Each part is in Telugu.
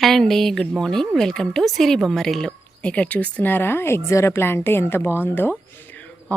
హాయ్ అండి good morning welcome to Siri Bommarillu ఇక్కడ చూస్తున్నారా? ఎగ్జోరా ప్లాంట్ ఎంత బాగుందో.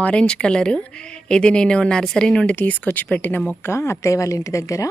ఆరెంజ్ కలరు ఇది నేను నర్సరీ నుండి తీసుకొచ్చి పెట్టిన మొక్క అత్తయ్య వాళ్ళ ఇంటి దగ్గర.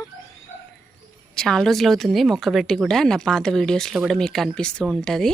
చాలా రోజులు అవుతుంది మొక్క పెట్టి కూడా. నా పాత వీడియోస్లో కూడా మీకు కనిపిస్తూ ఉంటుంది.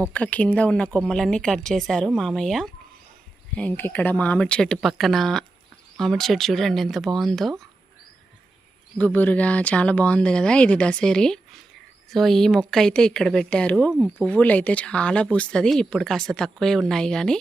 మొక్క కింద ఉన్న కొమ్మలన్నీ కట్ చేశారు మామయ్య. ఇంక ఇక్కడ మామిడి చెట్టు పక్కన. మామిడి చెట్టు చూడండి ఎంత బాగుందో. గుబురుగా చాలా బాగుంది కదా ఇది దసేరి సో ఈ మొక్క అయితే ఇక్కడ పెట్టారు. పువ్వులు అయితే చాలా పూస్తుంది. ఇప్పుడు కాస్త తక్కువే ఉన్నాయి కానీ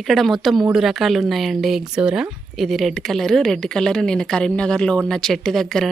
ఇక్కడ మొత్తం మూడు రకాలు ఉన్నాయండి ఎగ్జోరా ఇది రెడ్ కలర్. రెడ్ కలర్ నేను కరీంనగర్లో ఉన్న చెట్టు దగ్గర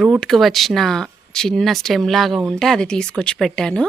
రూట్కి వచ్చిన చిన్న స్టెమ్ లాగా ఉంటే అది తీసుకొచ్చి పెట్టాను.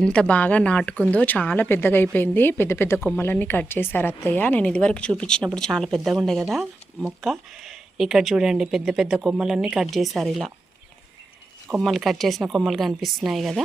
ఎంత బాగా నాటుకుందో చాలా పెద్దగా అయిపోయింది. పెద్ద పెద్ద కొమ్మలన్నీ కట్ చేశారు అత్తయ్య. నేను ఇదివరకు చూపించినప్పుడు చాలా పెద్దగా ఉండే కదా మొక్క. ఇక్కడ చూడండి పెద్ద పెద్ద కొమ్మలన్నీ కట్ చేశారు ఇలా. కొమ్మలు కట్ చేసిన కొమ్మలు కనిపిస్తున్నాయి కదా.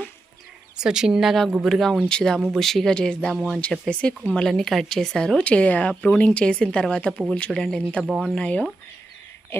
సో చిన్నగా గుబురుగా ఉంచుదాము బుషీగా చేద్దాము అని చెప్పేసి కొమ్మలన్నీ కట్ చేశారు. చే ప్రూనింగ్ చేసిన తర్వాత పువ్వులు చూడండి ఎంత బాగున్నాయో.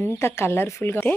ఎంత కలర్ఫుల్గా అయితే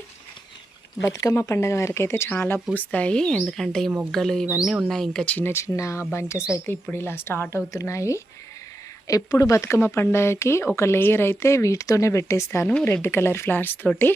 బతుకమ్మ పండుగ వరకు అయితే చాలా పూస్తాయి. ఎందుకంటే ఈ మొగ్గలు ఇవన్నీ ఉన్నాయి. ఇంకా చిన్న చిన్న బంచెస్ అయితే ఇప్పుడు ఇలా స్టార్ట్ అవుతున్నాయి. ఎప్పుడు బతుకమ్మ పండుగకి ఒక లేయర్ అయితే వీటితోనే పెట్టేస్తాను రెడ్ కలర్ ఫ్లవర్స్ తోటి.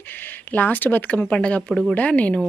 లాస్ట్ బతుకమ్మ పండుగ అప్పుడు కూడా నేను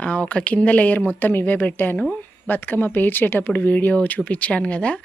ఒక కింద లేయర్ మొత్తం ఇవే పెట్టాను. బతుకమ్మ పేర్చేటప్పుడు వీడియో చూపించాను కదా.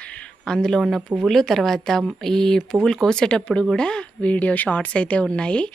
అందులో ఉన్న పువ్వులు తర్వాత ఈ పువ్వులు కోసేటప్పుడు కూడా వీడియో షార్ట్స్ అయితే ఉన్నాయి.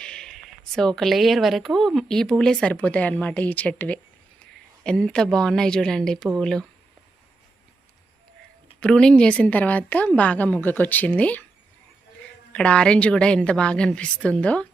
సో ఒక లేయర్ వరకు ఈ పువ్వులే సరిపోతాయి అన్నమాట ఈ చెట్టువి. ఎంత బాగున్నాయి చూడండి పువ్వులు. ప్రూనింగ్ చేసిన తర్వాత బాగా ముగ్గకొచ్చింది. ఇక్కడ ఆరెంజ్ కూడా ఎంత బాగా అనిపిస్తుందో.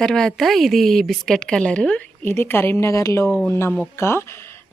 తర్వాత ఇది బిస్కెట్ కలరు. ఇది కరీంనగర్లో ఉన్న మొక్క.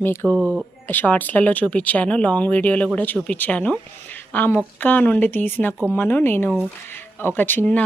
మీకు షార్ట్స్లలో చూపించాను లాంగ్ వీడియోలో కూడా చూపించాను. ఆ మొక్క నుండి తీసిన కొమ్మను నేను ఒక చిన్న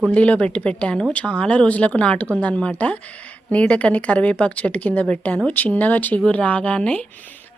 కుండీలో పెట్టి పెట్టాను. చాలా రోజులకు నాటుకుందనమాట. నీడకని కరివేపాకు చెట్టు కింద పెట్టాను. చిన్నగా చిగురు రాగానే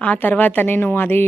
ఆ తర్వాత నేను అది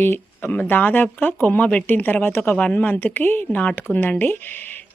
దాదాపుగా కొమ్మ పెట్టిన తర్వాత ఒక వన్ మంత్కి నాటుకుందండి.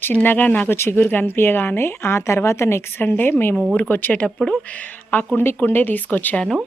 చిన్నగా నాకు చిగురు కనిపించగానే ఆ తర్వాత నెక్స్ట్ సండే మేము ఊరికి వచ్చేటప్పుడు ఆ కుండి కుండే తీసుకొచ్చాను.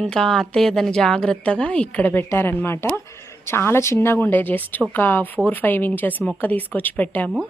ఇంకా అత్తయ్య దాన్ని జాగ్రత్తగా ఇక్కడ పెట్టారనమాట చాలా చిన్నగా ఉండే జస్ట్ ఒక ఫోర్ ఫైవ్ ఇంచెస్ మొక్క తీసుకొచ్చి పెట్టాము.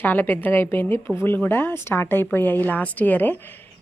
చాలా పెద్దగా అయిపోయింది. పువ్వులు కూడా స్టార్ట్ అయిపోయాయి లాస్ట్ ఇయరే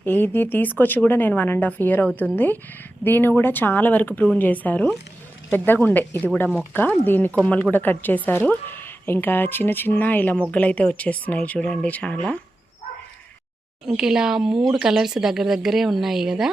ఇది తీసుకొచ్చి కూడా నేను వన్ అండ్ హాఫ్ ఇయర్ అవుతుంది. దీన్ని కూడా చాలా వరకు ప్రూన్ చేశారు. పెద్దగా ఉండే ఇది కూడా మొక్క. దీన్ని కొమ్మలు కూడా కట్ చేశారు. ఇంకా చిన్న చిన్న ఇలా మొగ్గలు అయితే వచ్చేస్తున్నాయి చూడండి చాలా. ఇంక ఇలా మూడు కలర్స్ దగ్గర దగ్గరే ఉన్నాయి కదా.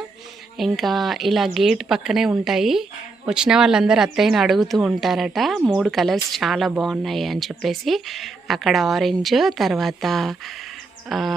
ఇంకా ఇలా గేట్ పక్కనే ఉంటాయి. వచ్చిన వాళ్ళందరూ అత్తయ్యని అడుగుతూ ఉంటారట మూడు కలర్స్ చాలా బాగున్నాయి అని చెప్పేసి. అక్కడ ఆరెంజ్ తర్వాత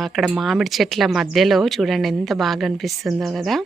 అక్కడ మామిడి చెట్ల మధ్యలో చూడండి ఎంత బాగా అనిపిస్తుందో కదా.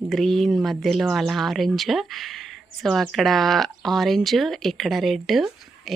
గ్రీన్ మధ్యలో అలా ఆరెంజ్. సో అక్కడ ఆరెంజ్ ఇక్కడ రెడ్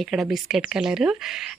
ఇక్కడ బిస్కెట్ కలరు.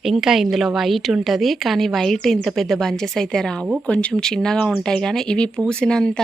ఇంకా ఇందులో వైట్ ఉంటుంది. కానీ వైట్ ఇంత పెద్ద బంచెస్ అయితే రావు. కొంచెం చిన్నగా ఉంటాయి కానీ ఇవి పూసినంత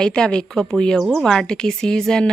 అయితే అవి ఎక్కువ పూయవు. వాటికి సీజన్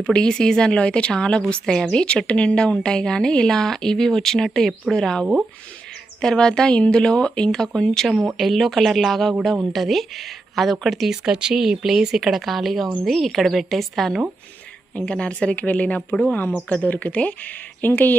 ఇప్పుడు ఈ సీజన్లో అయితే చాలా పూస్తాయి అవి. చెట్టు నిండా ఉంటాయి కానీ ఇలా ఇవి వచ్చినట్టు ఎప్పుడు రావు. తర్వాత ఇందులో ఇంకా కొంచెము ఎల్లో కలర్ లాగా కూడా ఉంటుంది. అదొక్కటి తీసుకొచ్చి ఈ ప్లేస్ ఇక్కడ ఖాళీగా ఉంది. ఇక్కడ పెట్టేస్తాను. ఇంకా నర్సరీకి వెళ్ళినప్పుడు ఆ మొక్క దొరికితే ఇంకా ఈ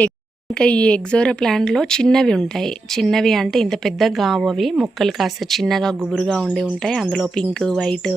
ఇంకా ఈ ఎగ్జోరా ప్లాంట్లో చిన్నవి ఉంటాయి. చిన్నవి అంటే ఇంత పెద్దగా కావు అవి. మొక్కలు కాస్త చిన్నగా గుబురుగా ఉండి ఉంటాయి. అందులో పింక్ వైట్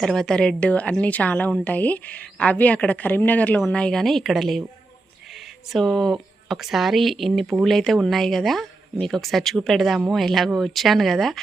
తర్వాత రెడ్ అన్నీ చాలా ఉంటాయి. అవి అక్కడ కరీంనగర్లో ఉన్నాయి కానీ ఇక్కడ లేవు. సో ఒకసారి ఇన్ని పూలైతే ఉన్నాయి కదా మీకు ఒకసారి చూపెడదాము ఎలాగో వచ్చాను కదా.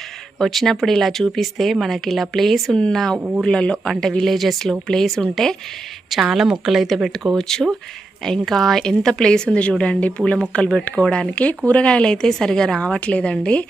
వచ్చినప్పుడు ఇలా చూపిస్తే మనకి ఇలా ప్లేస్ ఉన్న ఊర్లలో అంటే విలేజెస్లో ప్లేస్ ఉంటే చాలా మొక్కలు అయితే పెట్టుకోవచ్చు. ఇంకా ఎంత ప్లేస్ ఉంది చూడండి పూల మొక్కలు పెట్టుకోవడానికి. కూరగాయలు అయితే సరిగా రావట్లేదండి.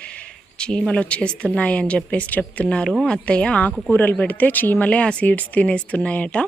చీమలు వచ్చేస్తున్నాయి అని చెప్పేసి చెప్తున్నారు. అత్తయ్య ఆకుకూరలు పెడితే చీమలే ఆ సీడ్స్ తినేస్తున్నాయట.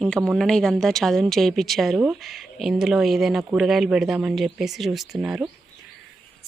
ఇంకా మొన్ననే ఇదంతా చదువుని చేయించారు. ఇందులో ఏదైనా కూరగాయలు పెడదామని చెప్పేసి చూస్తున్నారు.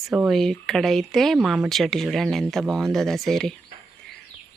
సో ఇక్కడైతే మామిడి చెట్టు చూడండి ఎంత బాగుందో దసేరి.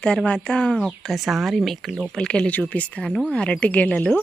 తర్వాత ఒక్కసారి మీకు లోపలికి వెళ్ళి చూపిస్తాను అరటి గెలలు.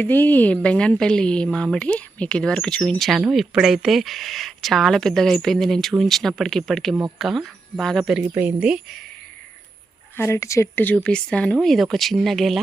ఇది బెంగన్పల్లి మామిడి మీకు ఇదివరకు చూపించాను ఇప్పుడైతే చాలా పెద్దగా అయిపోయింది. నేను చూపించినప్పటికి ఇప్పటికి మొక్క బాగా పెరిగిపోయింది. అరటి చెట్టు చూపిస్తాను. ఇది ఒక చిన్న గెల.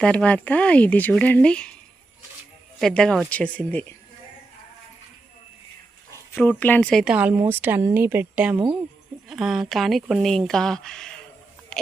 తర్వాత ఇది చూడండి పెద్దగా వచ్చేసింది. ఫ్రూట్ ప్లాంట్స్ అయితే ఆల్మోస్ట్ అన్నీ పెట్టాము. కానీ కొన్ని ఇంకా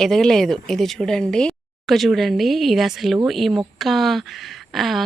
ఎదగలేదు. ఇది చూడండి. మొక్క చూడండి. ఇది అసలు ఈ మొక్క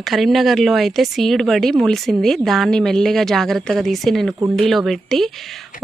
కరీంనగర్లో అయితే సీడ్ పడి మొలిసింది. దాన్ని మెల్లిగా జాగ్రత్తగా తీసి నేను కుండీలో పెట్టి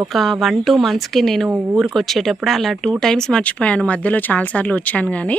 ఒక వన్ టూ మంత్స్కి నేను ఊరికి వచ్చేటప్పుడు అలా టూ టైమ్స్ మర్చిపోయాను. మధ్యలో చాలాసార్లు వచ్చాను కానీ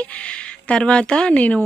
తర్వాత నేను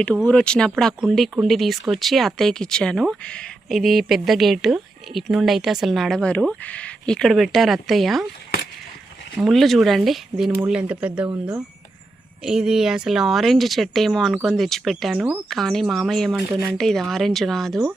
ఇటు ఊరు వచ్చినప్పుడు ఆ కుండీ కుండి తీసుకొచ్చి అత్తయ్యకి ఇచ్చాను ఇది పెద్ద గేటు. ఇటు నుండి అయితే అసలు నడవరు. ఇక్కడ పెట్టారు అత్తయ్య. ముళ్ళు చూడండి. దీని ముళ్ళు ఎంత పెద్దగా ఉందో. ఇది అసలు ఆరెంజ్ చెట్టు ఏమో అనుకొని తెచ్చిపెట్టాను. కానీ మామయ్య ఏమంటుందంటే ఇది ఆరెంజ్ కాదు.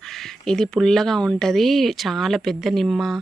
ఇది పుల్లగా ఉంటుంది. చాలా పెద్ద నిమ్మ.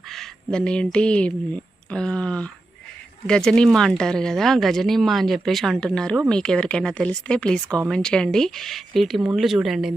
దాన్ని ఏంటి? గజనిమ్మ అంటారు కదా. గజనిమ్మ అని చెప్పేసి అంటున్నారు. మీకు ఎవరికైనా తెలిస్తే ప్లీజ్ కామెంట్ చేయండి. వీటి ముళ్ళు చూడండి.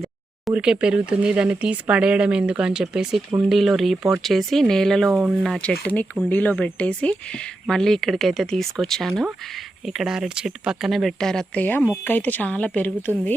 ఊరికే పెరుగుతుంది దాన్ని తీసి పడేయడం ఎందుకు అని చెప్పేసి కుండీలో రీపోర్ట్ చేసి నేలలో ఉన్న చెట్టుని కుండీలో పెట్టేసి మళ్ళీ ఇక్కడికైతే తీసుకొచ్చాను. ఇక్కడ అరటి చెట్టు పక్కనే పెట్టారు అత్తయ్య. మొక్క అయితే చాలా పెరుగుతుంది.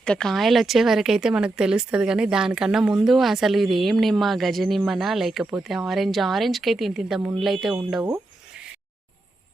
ఇంకా కాయలు వచ్చే వరకు అయితే మనకు తెలుస్తుంది కానీ దానికన్నా ముందు అసలు ఇది ఏం నిమ్మ గజ నిమ్మనా లేకపోతే ఆరెంజ్ ఆరెంజ్కి అయితే ఇంత ఇంత ముండ్లు అయితే ఉండవు.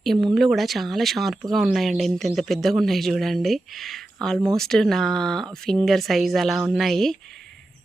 ఈ ముండ్లు కూడా చాలా షార్ప్గా ఉన్నాయండి. ఇంత ఇంత పెద్దగా ఉన్నాయి చూడండి. ఆల్మోస్ట్ నా ఫింగర్ సైజ్ అలా ఉన్నాయి.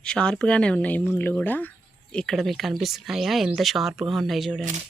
షార్ప్గానే ఉన్నాయి ముండ్లు కూడా. ఇక్కడ మీకు కనిపిస్తున్నాయా? ఎంత షార్ప్గా ఉన్నాయి చూడండి.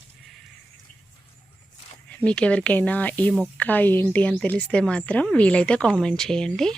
మీకు ఎవరికైనా ఈ మొక్క ఏంటి అని తెలిస్తే మాత్రం వీలైతే కామెంట్ చేయండి.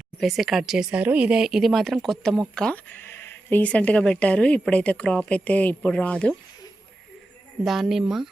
చెప్పేసి కట్ చేశారు. ఇదే ఇది మాత్రం కొత్త మొక్క. రీసెంట్గా పెట్టారు. ఇప్పుడైతే క్రాప్ అయితే ఇప్పుడు రాదు. దానిమ్మ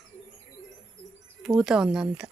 పూత ఉందంతా.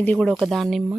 ఇది కూడా ఒక దానిమ్మ.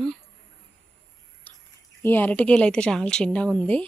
ఈ అరటికేలు అయితే చాలా చిన్నగా ఉంది.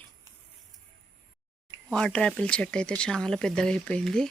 వాటర్ యాపిల్ చెట్టు అయితే చాలా పెద్దగా అయిపోయింది.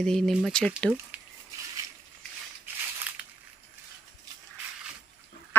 ఇది నిమ్మ చెట్టు.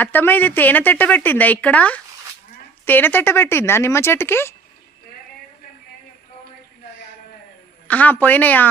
అత్తమ్మ ఇది తేనె తెట్ట పెట్టిందా ఇక్కడ? తేనె తెట్ట పెట్టిందా నిమ్మ చెట్టుకి? పోయినాయా?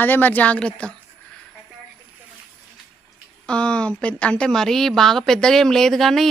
అదే మరి జాగ్రత్త. అంటే మరీ బాగా పెద్దగా ఏం లేదు కానీ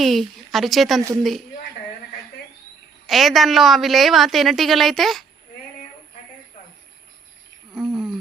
అరిచేతంత ఉంది ఏ దానిలో అవి లేవా? తేనెటీగలు అయితే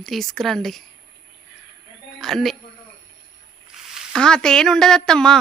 తీసుకురండి. అన్ని తేనె ఉండదత్తమ్మా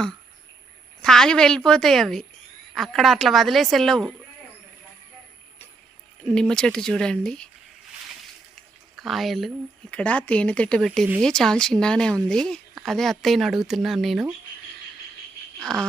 తాగి వెళ్ళిపోతాయి అవి. అక్కడ అట్లా వదిలేసి వెళ్ళవు. నిమ్మ చెట్టు చూడండి. కాయలు. ఇక్కడ తేనె తిట్ట పెట్టింది. చాలా చిన్నగానే ఉంది. అదే అత్తయ్యని అడుగుతున్నాను నేను.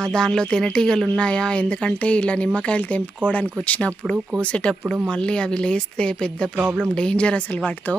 దానిలో తేనెటీగలు ఉన్నాయా ఎందుకంటే ఇలా నిమ్మకాయలు తెంపుకోవడానికి వచ్చినప్పుడు కోసేటప్పుడు మళ్ళీ అవి లేస్తే పెద్ద ప్రాబ్లం డేంజర్ అసలు వాటితో.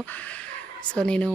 సో నేను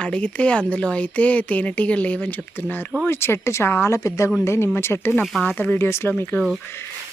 అడిగితే అందులో అయితే తేనెటీగలు లేవని చెప్తున్నారు. చెట్టు చాలా పెద్దగా ఉండే నిమ్మ చెట్టు. నా పాత వీడియోస్లో మీకు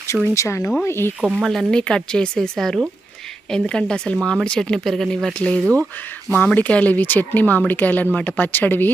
చూపించాను ఈ కొమ్మలన్నీ కట్ చేసేసారు ఎందుకంటే అసలు మామిడి చట్నీ పెరగనివ్వట్లేదు. మామిడికాయలు ఇవి చట్నీ మామిడికాయలు అనమాట పచ్చడివి.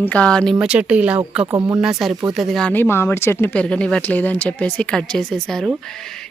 ఇంకా నిమ్మ చెట్టు ఇలా ఒక్క కొమ్మున్నా సరిపోతుంది కానీ మామిడి చట్నీ పెరగనివ్వట్లేదు అని చెప్పేసి కట్ చేసేసారు.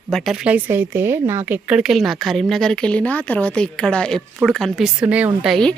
బటర్ఫ్లైస్ అయితే నాకు ఎక్కడికి వెళ్ళినా కరీంనగర్కి వెళ్ళినా తర్వాత ఇక్కడ ఎప్పుడు కనిపిస్తూనే ఉంటాయి.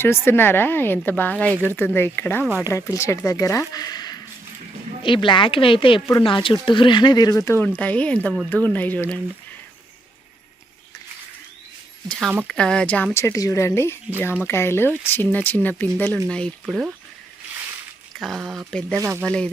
చూస్తున్నారా ఎంత బాగా ఎగురుతుందో ఇక్కడ వాటర్ యాపిల్ చెట్టు దగ్గర. ఈ బ్లాక్వి అయితే ఎప్పుడు నా చుట్టూరానే తిరుగుతూ ఉంటాయి. ఎంత ముద్దుగా ఉన్నాయి చూడండి. జామ జామ చెట్టు చూడండి. జామకాయలు చిన్న చిన్న పిందెలు ఉన్నాయి ఇప్పుడు. పెద్దవి అవ్వలేదు.